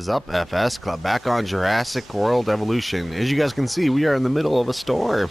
is up, FS Club? Back on Jurassic World Evolution. As you guys can see, we are in the middle of a storm.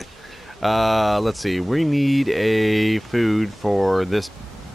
uh, let's see. We need a food for this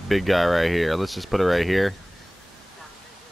big guy right here. Let's just put it right here.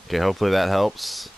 Okay, hopefully that helps.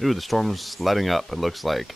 Ooh, the storm's letting up, it looks like.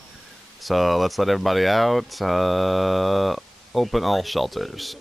So let's let everybody out. Uh, open all shelters.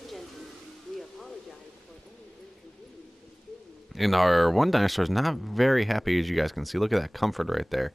And our one dinosaur is not very happy, as you guys can see. Look at that comfort right there.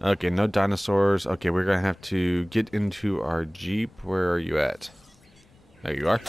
Okay, no dinosaurs. Okay, we're going to have to get into our Jeep. Where are you at? There you are.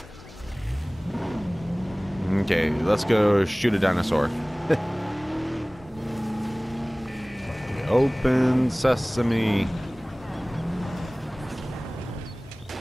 Okay, let's go shoot a dinosaur. Open sesame.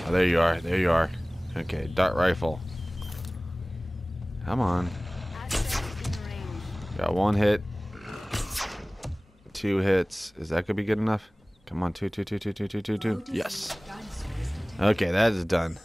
Oh, there you are. There you are. Okay, dart rifle. Come on. Got one hit. Two hits. Is that gonna be good enough? Come on, two, two, two, two, two, two, two, two. Yes. Okay, that is done.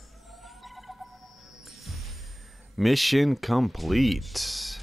Mission complete.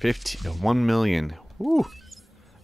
50, uh, 1 million. Woo.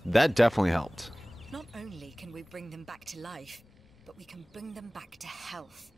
That definitely helped. Not only can we bring them back to life, but we can bring them back to health.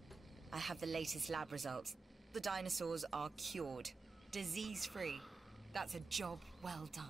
I have the latest lab results. The dinosaurs are cured. Disease-free. That's a job well done.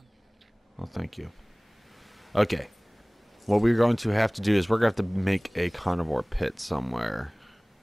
Well, thank you. Okay. What we're going to have to do is we're going to have to make a carnivore pit somewhere.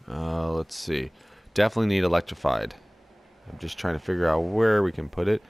Uh, let's see. Definitely need electrified. I'm just trying to figure out where we can put it.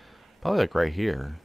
Probably like right here.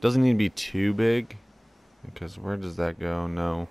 Doesn't need to be too big. Because where does that go? No.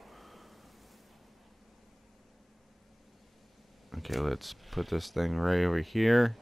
Okay, let's put this thing right over here.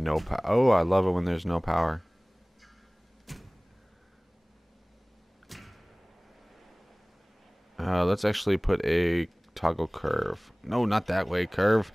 No power. Oh, I love it when there's no power. Uh, let's actually put a toggle curve. No, not that way. Curve.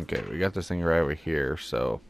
Okay, we got this thing right over here, so...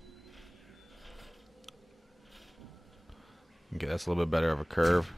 Okay, that's a little bit better of a curve.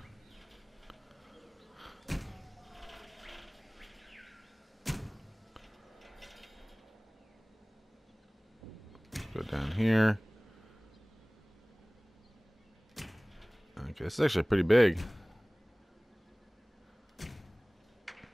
Go down here. Okay, this is actually pretty big.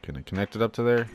Can I connect it up to there?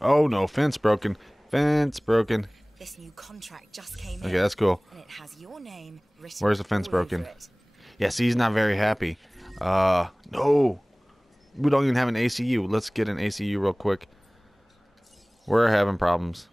Oh no, fence broken. Fence broken. This new contract just came Okay, in. that's cool. And it has your name Where's the fence broken? Yeah, see, he's not very happy. Uh, no. We don't even have an ACU. Let's get an ACU real quick. We're having problems.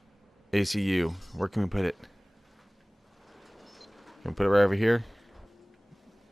ACU. Where can we put it? Can we put it right over here?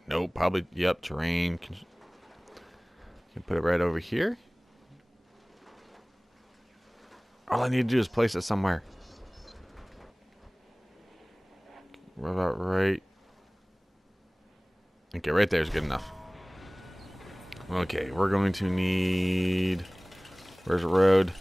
Nope, probably, yep, terrain. Can, put it right over here. All I need to do is place it somewhere. What about right? Okay, right there is good enough. Okay, we're going to need... Where's the road?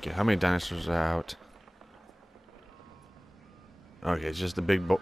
Okay, how many dinosaurs are out? Okay, it's just the big bo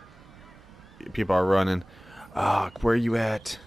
people are running. Ah, where are you at?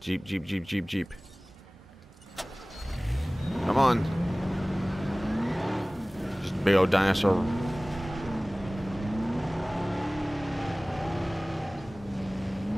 Jeep, jeep, jeep, jeep, jeep. Come on. Just big old dinosaur.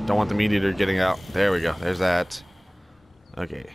Don't want the meat eater getting out. There we go. There's that. Okay.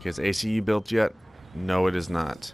Okay, is ACU built yet? No, it is not.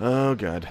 Oh, God.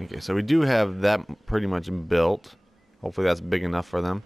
Okay, so we do have that pretty much built. Hopefully that's big enough for them.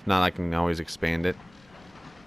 If not, I can always expand it.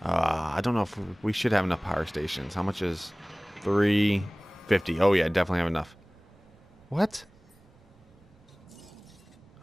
Uh, I don't know if we should have enough power stations. How much is 350? Oh, yeah, definitely have enough. What?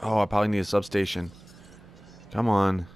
Oh, I probably need a substation. Come on.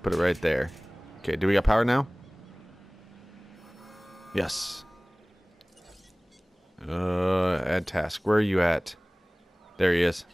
Just put it right there. Okay, do we got power now? Yes. Uh, add task. Where are you at? There he is.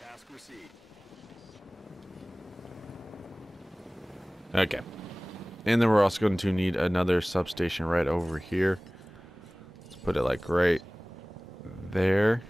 Task received. Okay. And then we're also going to need another substation right over here. Let's put it like right there.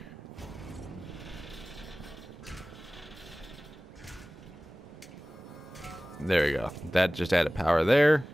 There we go. That just added power there.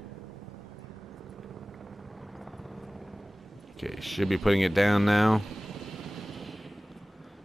Okay, should be putting it down now.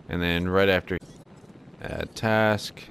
And then right after add task,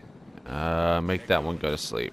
uh, make that one go to sleep.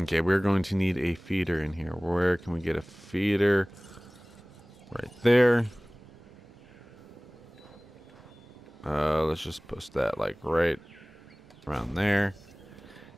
Okay, we're going to need a feeder in here. Where can we get a feeder? Right there. Uh, let's just post that like right around there.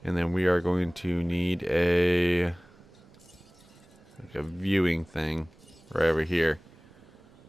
And then we are going to need a like a viewing thing right over here.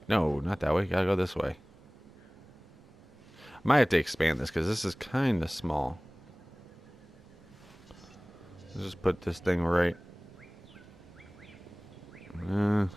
No, not that way. Gotta go this way. Might have to expand this because this is kind of small. Let's just put this thing right. Uh,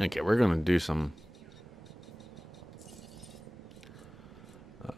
okay, we're gonna do some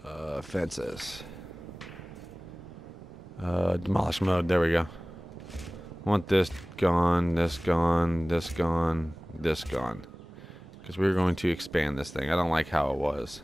uh, fences. Uh, demolish mode. There we go. Want this gone, this gone, this gone, this gone. Because we're going to expand this thing. I don't like how it was.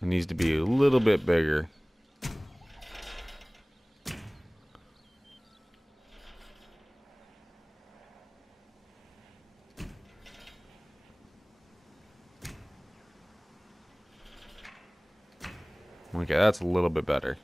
It needs to be a little bit bigger. Okay, that's a little bit better.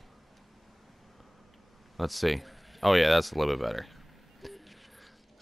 Let's see. Oh yeah, that's a little bit better.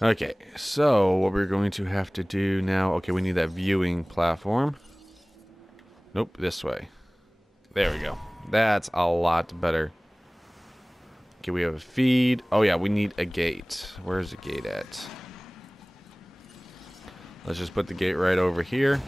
Okay, so what we're going to have to do now... Okay, we need that viewing platform. Nope, this way. There we go. That's a lot better. Okay, we have a feed. Oh yeah, we need a gate. Where's the gate at? Let's just put the gate right over here.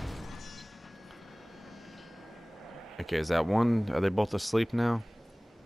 Okay, is that one? Are they both asleep now?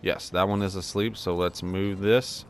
Yes, that one is asleep. So let's move this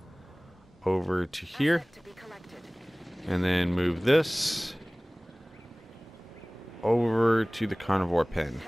over to here. And then move this over to the carnivore pen.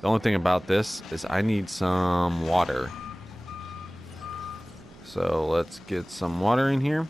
The only thing about this is I need some water. So let's get some water in here.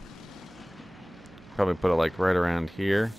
Probably put it like right around here.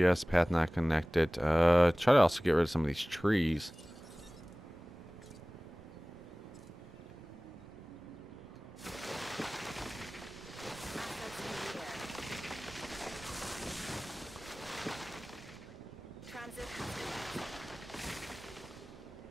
Yes, path not connected. Uh, try to also get rid of some of these trees.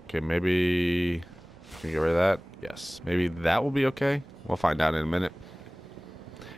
Okay, maybe... Can we get rid of that? Yes. Maybe that will be okay. We'll find out in a minute.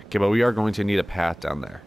Okay, but we are going to need a path down there.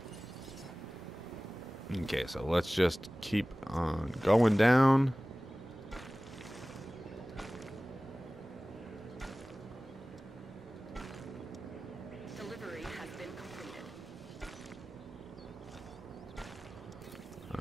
Okay, so let's just keep on going down.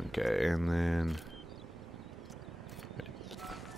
Okay, and then...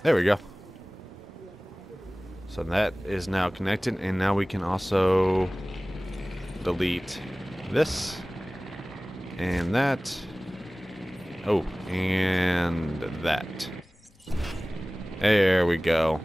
There we go. So that is now connected, and now we can also delete this and that Oh, and that. There we go.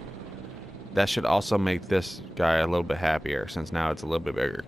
That should also make this guy a little bit happier, since now it's a little bit bigger.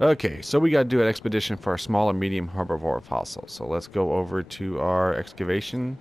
Okay, so we got to do an expedition for a small and medium herbivore fossil. So let's go over to our excavation.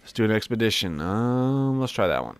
Let's do an expedition. Um, let's try that one.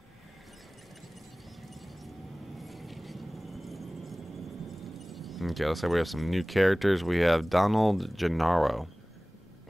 Okay, let's say we have some new characters. We have Donald Gennaro.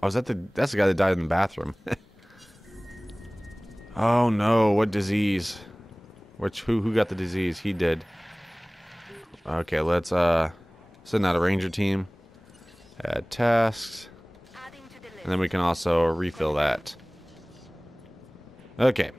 Oh, is that the that's the guy that died in the bathroom? oh no, what disease? Which who who got the disease? He did. Okay, let's uh send out a ranger team. Add tasks. And then we can also refill that. Okay.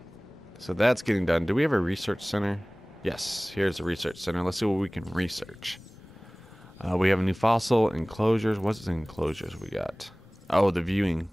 So that's getting done. Do we have a research center? Yes, here's the research center. Let's see what we can research. Uh, we have a new fossil, enclosures. What's enclosures we got? Oh, the viewing.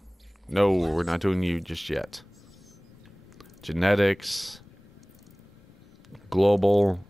No, we're not doing you just yet. Genetics. Global.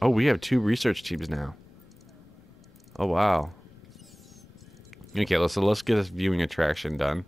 Oh, we have two research teams now. Oh, wow. Okay, let's, let's get this viewing attraction done.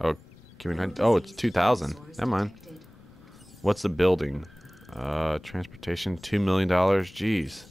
Oh, Can we not? Oh, it's 2,000. Never mind. What's the building? Uh, transportation, $2 million. Jeez.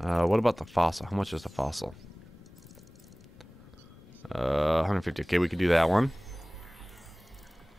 Uh, what about the fossil? How much is the fossil? Uh, 150. Okay, we can do that one.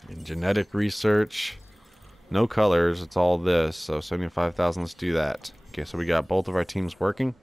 And genetic research. No colors. It's all this. So 75,000. Let's do that. Okay, so we got both of our teams working.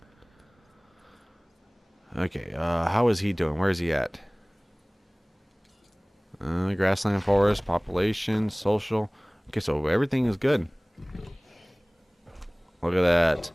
Okay, uh, how is he doing? Where is he at? Uh, grassland forest, population, social. Okay, so everything is good. Look at that.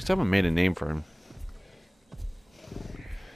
We still haven't made a name for him.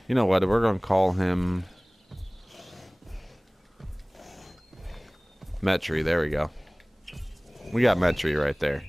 You know what? We're going to call him... Metri. There we go. We got Metri right there.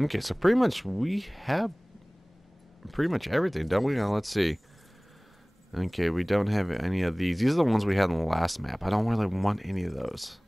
Okay, so pretty much we have pretty much everything, don't we? Now let's see. Okay, we don't have any of these. These are the ones we had in the last map. I don't really want any of those.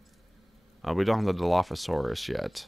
Uh, we don't have the Dilophosaurus yet.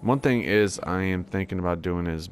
One thing is I am thinking about doing is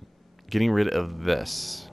getting rid of this.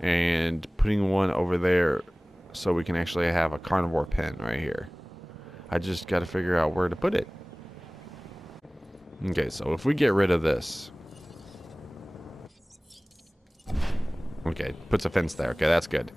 And putting one over there so we can actually have a carnivore pen right here. I just got to figure out where to put it. Okay, so if we get rid of this. Okay, puts a fence there. Okay, that's good.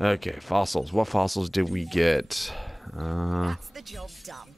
Okay, fossils. What fossils did we get? Uh, that's the job done.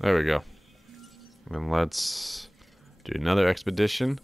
There we go. And let's do another expedition.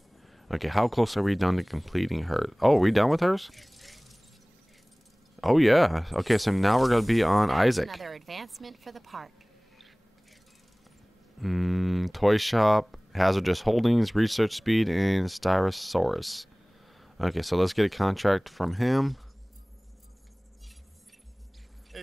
Okay, how close are we done to completing her? Oh, are we done with hers? Oh yeah. Okay, so now we're gonna be on Isaac. Another advancement for the park. Mm, toy shop, hazardous holdings, research speed, and Styrosaurus. Okay, so let's get a contract from him.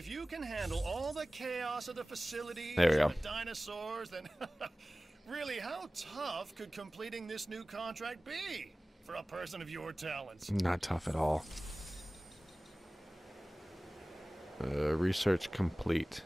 If you can handle all the chaos of the facility, there we go. The dinosaurs, then really how tough could completing this new contract be for a person of your talents? Not tough at all. Uh, research complete.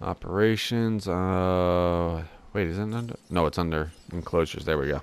Operations. Uh, wait, is it under? No, it's under enclosures. There we go.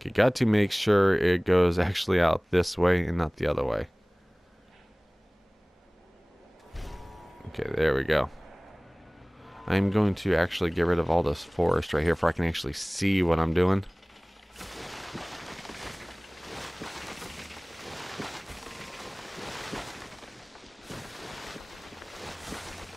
Okay, got to make sure it goes actually out this way and not the other way. Okay, there we go. I'm going to actually get rid of all this forest right here for I can actually see what I'm doing.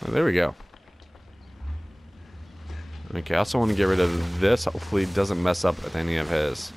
Oh, there we go. Okay, I also want to get rid of this. Hopefully it doesn't mess up with any of his.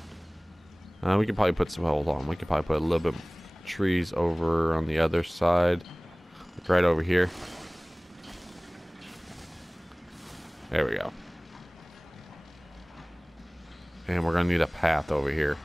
Uh, we could probably put some, hold on, we could probably put a little bit trees over on the other side. Like right over here. There we go. And we're going to need a path over here.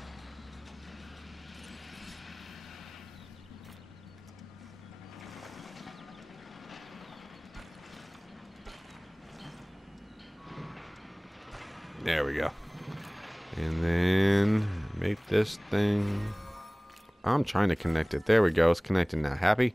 There we go. And then make this thing... I'm trying to connect it. There we go. It's connected now. Happy?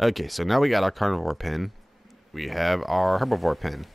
Okay, so now we got our carnivore pen. We have our herbivore pen.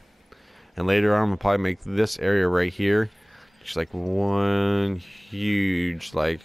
And later on, we'll probably make this area right here just like one huge, like,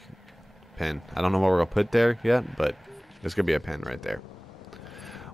pen. I don't know what we're to put there yet, but going to be a pen right there.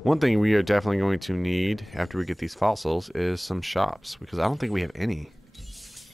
One thing we are definitely going to need after we get these fossils is some shops, because I don't think we have any.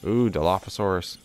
Ooh, Dilophosaurus.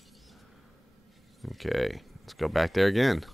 Okay, let's go back there again.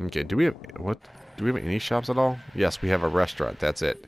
Okay, do we have what? Do we have any shops at all? Yes, we have a restaurant. That's it.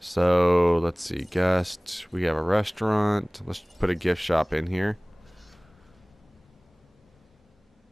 So let's see, guest. We have a restaurant. Let's put a gift shop in here.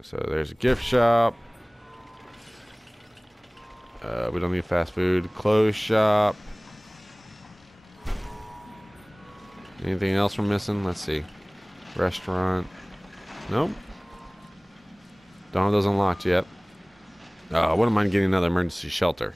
So there's a gift shop. Uh, we don't need fast food. Clothes shop. Anything else we're missing? Let's see. Restaurant. Nope. Don't have those unlocked yet. Uh, wouldn't mind getting another emergency shelter.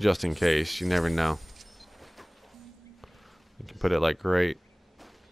Just in case. You never know. You can put it like right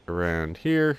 around here.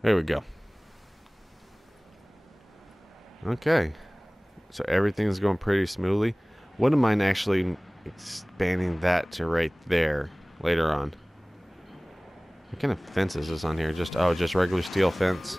There we go. Okay. So everything's going pretty smoothly. Wouldn't mind actually expanding that to right there later on. What kind of fence is this on here? Just oh, just regular steel fence.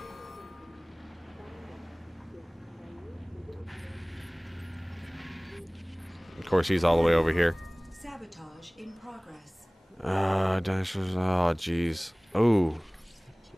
Course, he's all the way over here. Sabotage in progress. Uh, dinosaurs. Oh, jeez. Oh.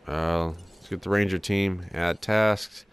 Uh, let's get the ranger team. Add tasks.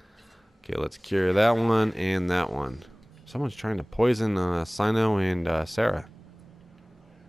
Okay, let's cure that one and that one. Someone's trying to poison uh, Sino and uh, Sarah.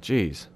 Jeez.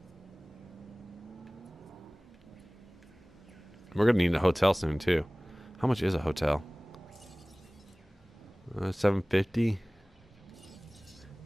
We're gonna need a hotel soon too. How much is a hotel? Uh, 750.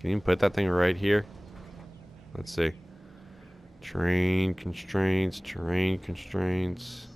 Can you put that thing right here? Let's see. Terrain constraints, terrain constraints.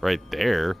Right there.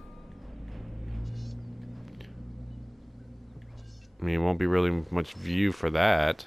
I mean, it won't be really much view for that.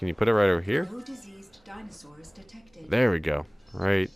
Can you put it right over here? No diseased dinosaurs detected. There we go. Right.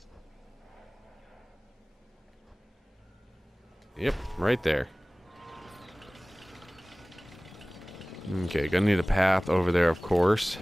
Yep, right there. Okay, gonna need a path over there, of course.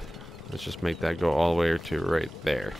Let's just make that go all the way to right there.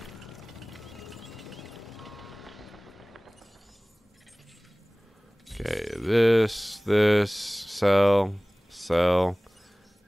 Okay, this, this, sell, sell,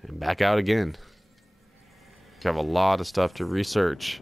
and back out again. We have a lot of stuff to research.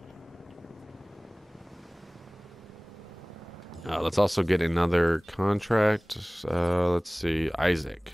Uh, let's also get another contract. Uh, let's see, Isaac.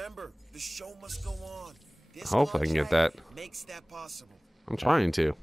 Remember, the show must go on. This Hope I can get that. Makes that possible. I'm trying to.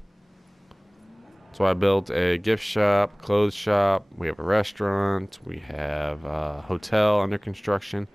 So I built a gift shop, clothes shop. We have a restaurant. We have a hotel under construction.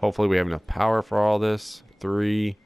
Hopefully we have enough power for all this. Three.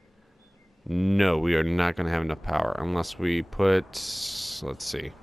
No, we are not going to have enough power unless we put. Let's see.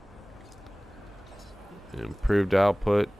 Improved output.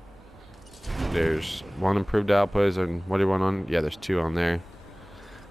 There's one improved output. Is there, what do you want on? Yeah, there's two on there.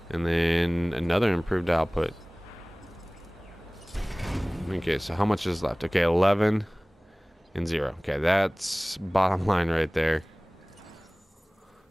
And then another improved output. Okay, so how much is left? Okay, 11 and 0. Okay, that's bottom line right there.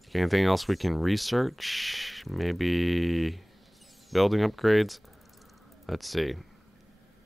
Okay, anything else we can research? Maybe building upgrades? Let's see.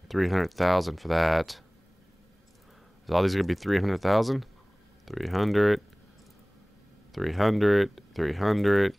300,000 for that. Is all these going to be 300,000? 300. 300. 300.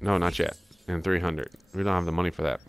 No, not yet. And 300. We don't have the money for that.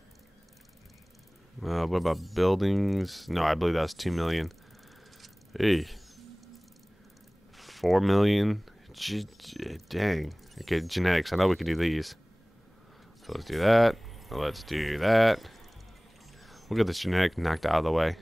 Uh, what about buildings? No, I believe that's two million. Hey, four million. G g- dang. Okay, genetics. I know we can do these. So let's do that. Let's do that. We'll get this genetic knocked out of the way.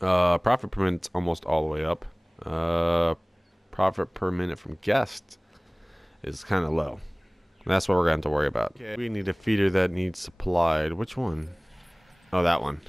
Uh, profit per minute's almost all the way up. Uh, profit per minute from guests is kind of low. That's what we're going to have to worry about. Okay. We need a feeder that needs supplied. Which one? Oh, that one.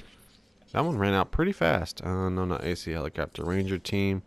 That one ran out pretty fast. Uh, no, not AC helicopter. Ranger team.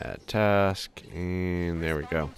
At task. And there we go.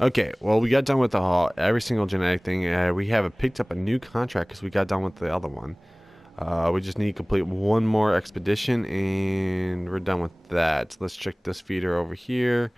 Okay, well, we got done with the haul. Every single genetic thing. Uh, we have picked up a new contract because we got done with the other one. Uh, we just need to complete one more expedition and we're done with that. Let's check this feeder over here.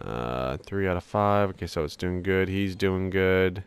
Uh, three out of five. Okay, so it's doing good. He's doing good.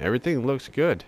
Everything looks good.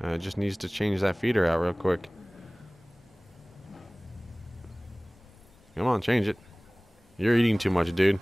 Uh, just needs to change that feeder out real quick. Come on, change it. You're eating too much, dude.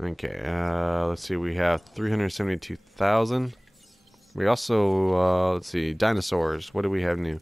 Okay, uh, let's see. We have 372,000. We also, uh, let's see, dinosaurs. What do we have new?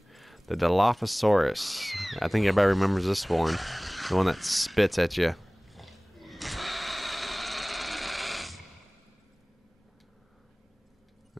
The Dilophosaurus. I think everybody remembers this one. The one that spits at you.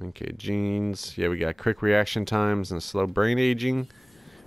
Okay, genes. Yeah, we got quick reaction times and slow brain aging.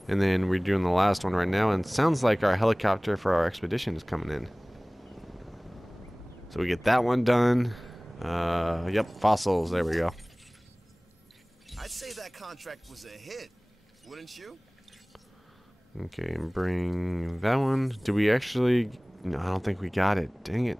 And then we're doing the last one right now. And sounds like our helicopter for our expedition is coming in. So we get that one done. Uh, yep, fossils. There we go. I'd say that contract was a hit, wouldn't you? Okay, and bring that one. Do we actually... No, I don't think we got it. Dang it.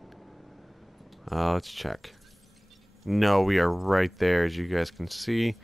Uh, let's check. No, we are right there, as you guys can see.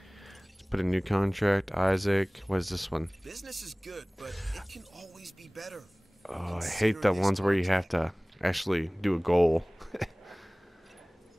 Let's put a new contract. Isaac. What is this one? Business is good, but it can always be better. Oh, I hate the ones where you have to actually do a goal.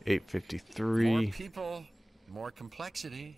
853. More 853. people, more complexity,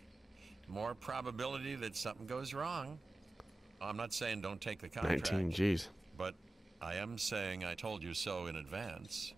more probability that something goes wrong. I'm not saying don't take the contract, 19, jeez. but I am saying I told you so in advance.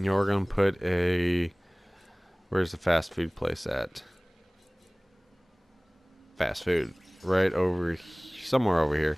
You're gonna put a. Where's the fast food place at? Fast food, right over, somewhere over here.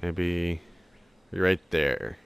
Maybe right there.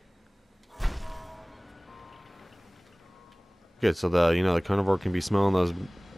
Good. So the you know the carnivore can be smelling those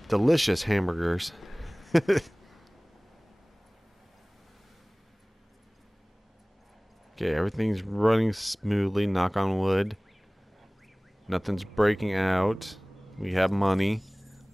delicious hamburgers. okay, everything's running smoothly. Knock on wood. Nothing's breaking out. We have money.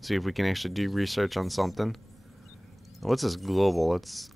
see if we can actually do research on something. What's this global? It's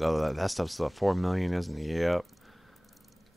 oh, that, that stuff's the four million, isn't it? Yep.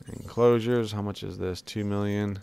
Enclosures. How much is this? Two million.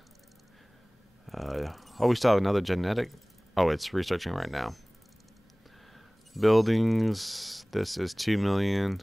Uh, oh, we still have another genetic. Oh, it's researching right now. Buildings. This is two million.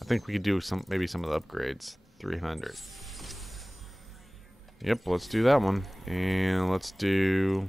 I think we could do some, maybe some of the upgrades. Three hundred. Yep, let's do that one. And let's do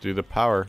do the power.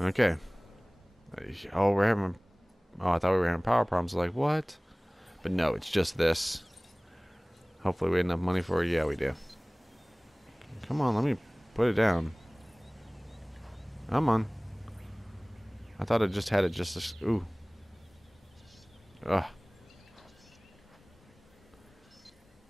Okay. Uh, Oh, we're having Oh, I thought we were having power problems. Like, what? But no, it's just this. Hopefully we have enough money for it. Yeah, we do. Come on, let me put it down. Come on. I thought I just had it just as... Ooh. Ugh.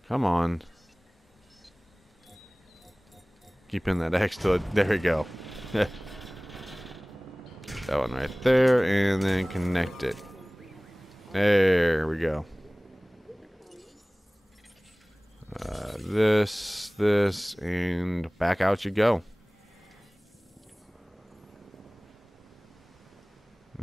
Come on. Keep in that X to it. There we go. that one right there, and then connect it. There we go. Uh, this, this, and back out you go.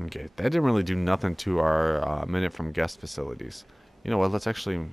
Okay, that didn't really do nothing to our uh, minute from guest facilities. You know what? Let's actually.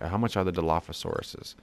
How much are the Dilophosaurus?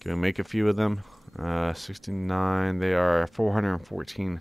Can we make a few of them? Uh, 69. They are $414,000.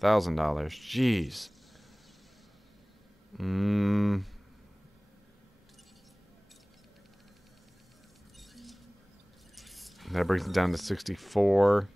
Jeez. Mmm. That brings it down to 64.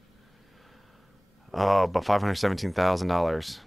Oh, but $517,000.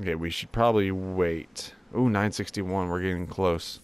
Okay, we should probably wait. Ooh, 961. We're getting close.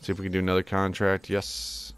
See if we can do another contract. Yes.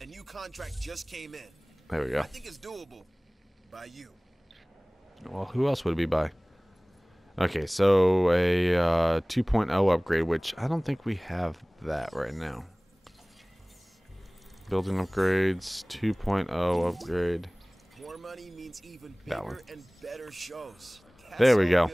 A new contract just came in. There we go. I think it's doable. By you. Well, who else would it be by? Okay, so a uh, 2.0 upgrade, which I don't think we have that right now. Building upgrades, 2.0 upgrade. More money means even That one. and better shows. That's There we go.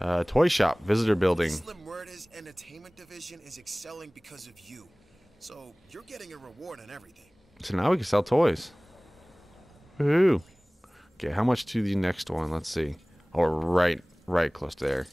Uh, toy shop, visitor building. Slim word is entertainment division is excelling because of you. So you're getting a reward on everything. So now we can sell toys. Woohoo! Okay, how much to the next one? Let's see. Oh, right, right close there.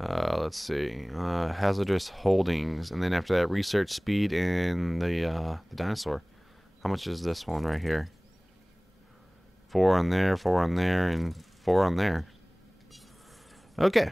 Uh, let's see. Uh, hazardous holdings, and then after that, research speed and the uh, the dinosaur. How much is this one right here? Four on there, four on there, and four on there. Okay.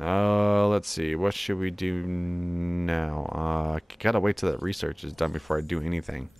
Uh, let's see. What should we do now? Uh, gotta wait till that research is done before I do anything.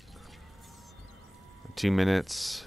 Two minutes.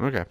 Okay.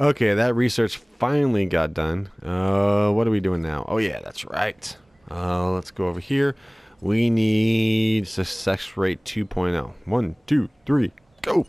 Okay, that research finally got done. Uh, what are we doing now? Oh yeah, that's right. Uh, let's go over here. We need success rate 2.0. One, two, three, go.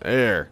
There.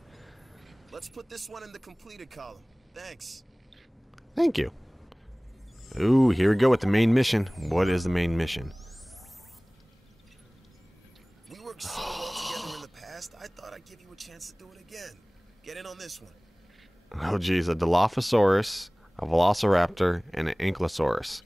Let's put this one in the completed column. Thanks. Thank you. Ooh, here we go with the main mission. What is the main mission? We worked so well together in the past, I thought I'd give you a chance to do it again. Get in on this one. Oh, geez, a Dilophosaurus, a Velociraptor, and an Ankylosaurus.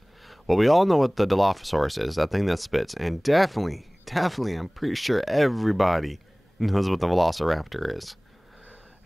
Well, we all know what the Dilophosaurus is, that thing that spits. And definitely, definitely, I'm pretty sure everybody knows what the Velociraptor is.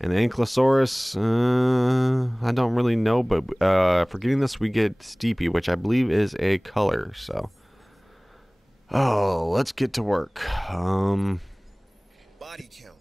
And the Ankylosaurus, uh, I don't really know, but uh, for getting this, we get Steepy, which I believe is a color, so. Oh, let's get to work. Um, Body count.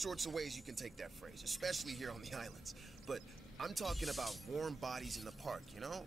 All sorts of ways you can take that phrase, especially here on the islands. But I'm talking about warm bodies in the park, you know?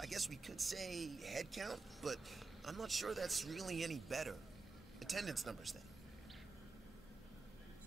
I guess we could say head count, but I'm not sure that's really any better. Attendance numbers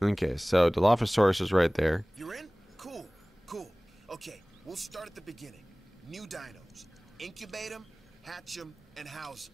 then. Okay, so Dilophosaurus is right there. You're in? Cool, cool. Okay, we'll start at the beginning. New dinos. Incubate them, hatch them, and house 'em.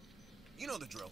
You know the drill.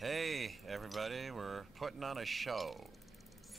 Hey, everybody, we're putting on a show.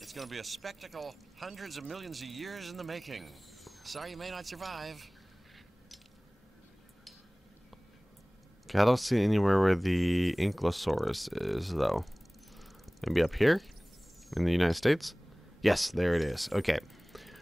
It's going to be a spectacle hundreds of millions of years in the making. Sorry you may not survive. Okay, I don't see anywhere where the Ankylosaurus is, though. Maybe up here? In the United States? Yes, there it is. Okay.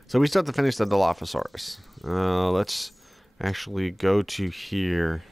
So we still have to finish the Dilophosaurus. Uh, let's actually go to here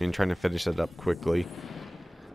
and trying to finish that up quickly.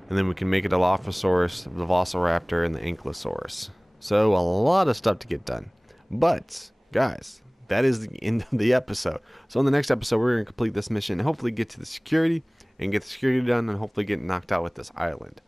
And then we can make it a Dilophosaurus, the Velociraptor, and the Ankylosaurus. So a lot of stuff to get done. But, guys, that is the end of the episode. So in the next episode, we're going to complete this mission and hopefully get to the security and get the security done and hopefully get knocked out with this island.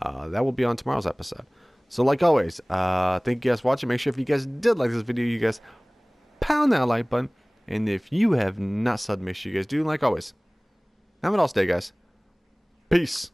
Uh, that will be on tomorrow's episode. So like always, uh, thank you guys for watching. Make sure if you guys did like this video, you guys pound that like button. And if you have not subbed, make sure you guys do. Like always, have an awesome day, guys. Peace.